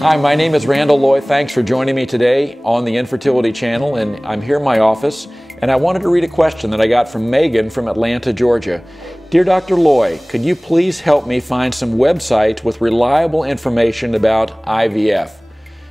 Hi, my name is Randall Loy. Thanks for joining me today on the Infertility Channel, and I'm here in my office. And I wanted to read a question that I got from Megan from Atlanta, Georgia. Dear Dr. Loy, could you please help me find some websites with reliable information about IVF?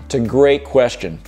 It's a great question.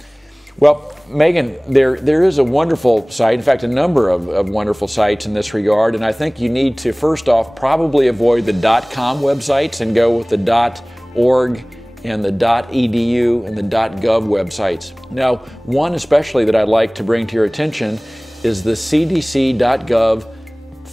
Well, Megan, there, there is a wonderful site, in fact, a number of, of wonderful sites in this regard, and I think you need to first off probably avoid the .com websites and go with the .org and the .edu and the .gov websites. Now, one especially that I'd like to bring to your attention is the cdc.gov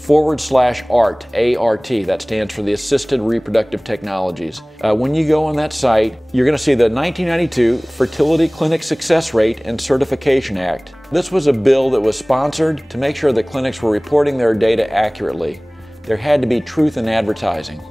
forward slash ART, A-R-T, that stands for the Assisted Reproductive Technologies. Uh, when you go on that site, you're going to see the 1992 Fertility Clinic Success Rate and Certification Act. This was a bill that was sponsored to make sure that clinics were reporting their data accurately. There had to be truth in advertising.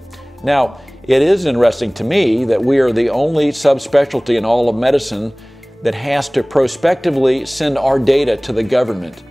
Now, it is interesting to me that we are the only subspecialty in all of medicine that has to prospectively send our data to the government.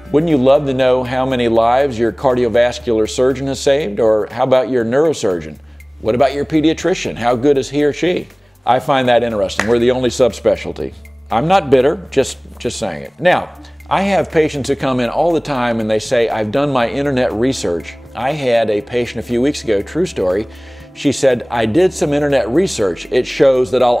Wouldn't you love to know how many lives your cardiovascular surgeon has saved? Or how about your neurosurgeon? What about your pediatrician? How good is he or she? I find that interesting. We're the only subspecialty. I'm not bitter, just, just saying it. Now, I have patients who come in all the time and they say, I've done my internet research. I had a patient a few weeks ago, true story. She said, I did some internet research. It shows that I'll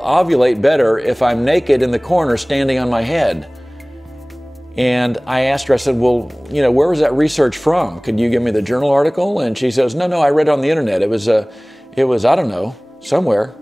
ovulate better if I'm naked in the corner standing on my head. And I asked her, I said, well, you know, where was that research from? Could you give me the journal article? And she says, no, no, I read it on the internet. It was, uh, it was, I don't know, somewhere.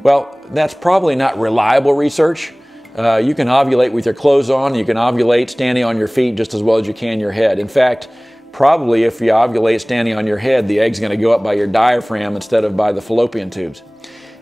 Well, that's probably not reliable research. Uh, you can ovulate with your clothes on. You can ovulate standing on your feet just as well as you can your head. In fact, probably if you ovulate standing on your head, the egg's going to go up by your diaphragm instead of by the fallopian tubes.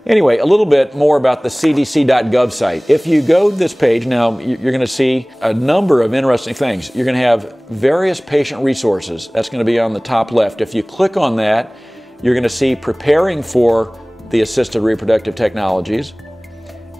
Anyway, a little bit more about the cdc.gov site. If you go to this page, now you're going to see a number of interesting things. You're going to have various patient resources. That's going to be on the top left. If you click on that, you're going to see preparing for the assisted reproductive technologies.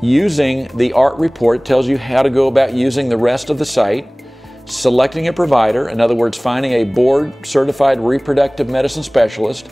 Using the ART report tells you how to go about using the rest of the site. Selecting a provider, in other words, finding a board certified reproductive medicine specialist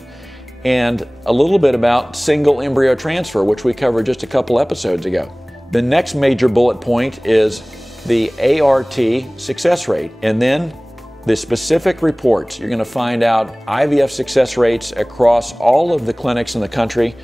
and a little bit about single embryo transfer, which we covered just a couple episodes ago. The next major bullet point is the ART success rate, and then the specific reports. You're going to find out IVF success rates across all of the clinics in the country,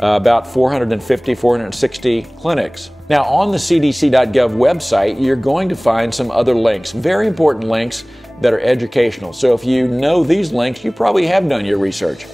uh, about 450, 460 clinics. Now, on the cdc.gov website, you're going to find some other links, very important links that are educational. So if you know these links, you probably have done your research.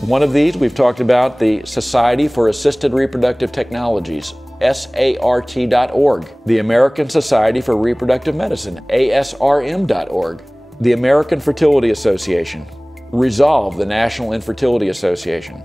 One of these, we've talked about the Society for Assisted Reproductive Technologies, SART.org, the American Society for Reproductive Medicine, ASRM.org, the American Fertility Association, Resolve, the National Infertility Association,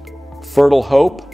Fertile Hope,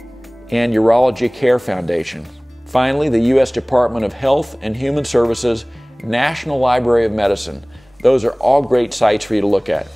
and Urology Care Foundation. Finally, the U.S. Department of Health and Human Services National Library of Medicine. Those are all great sites for you to look at.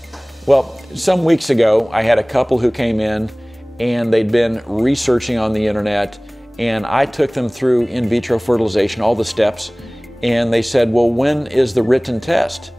Well, some weeks ago, I had a couple who came in and they'd been researching on the internet, and I took them through in vitro fertilization, all the steps, and they said, Well, when is the written test?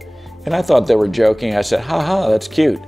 And I thought they were joking. I said, Ha ha, that's cute.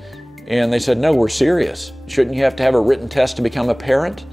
And they said, No, we're serious. Shouldn't you have to have a written test to become a parent?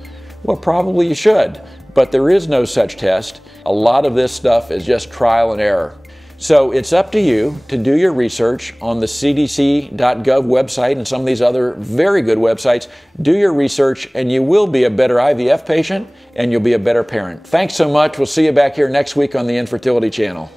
Well, probably you should, but there is no such test. A lot of this stuff is just trial and error. So it's up to you to do your research on the cdc.gov website and some of these other very good websites. Do your research and you will be a better IVF patient and you'll be a better parent. Thanks so much. We'll see you back here next week on the Infertility Channel.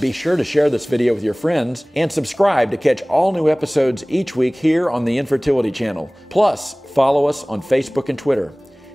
Be sure to share this video with your friends and subscribe to catch all new episodes each week here on the Infertility Channel. Plus, follow us on Facebook and Twitter.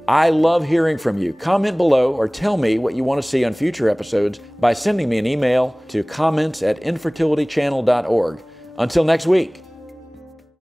I love hearing from you. Comment below or tell me what you want to see on future episodes by sending me an email to comments at infertilitychannel.org. Until next week.